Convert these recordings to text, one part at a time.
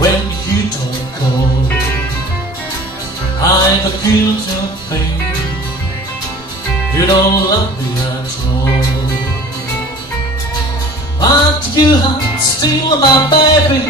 when you don't call. I'm a guilty thing. You don't love me at all. But you are still my baby.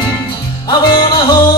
I wanna hold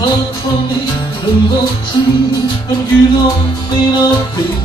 Not for me, those are true, and you don't mean a thing.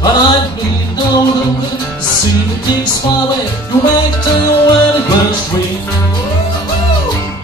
But I need no longer see the my way. You make the wedding bells ring.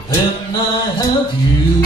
Then I have you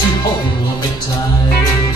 to hold me tight.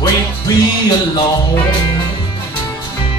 We'll be alone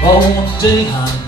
all day and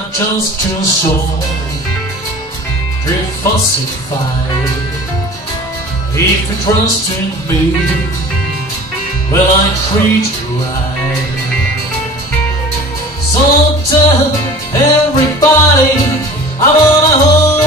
Life just too to falsify. If you trust in me, well I treat you right. So tell everybody I wanna hold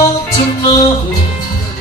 on to know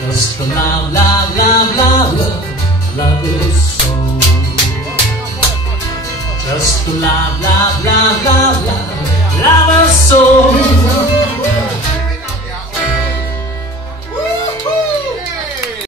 just the love, love, love, love, love, love is so. Just the love, love, love, love. so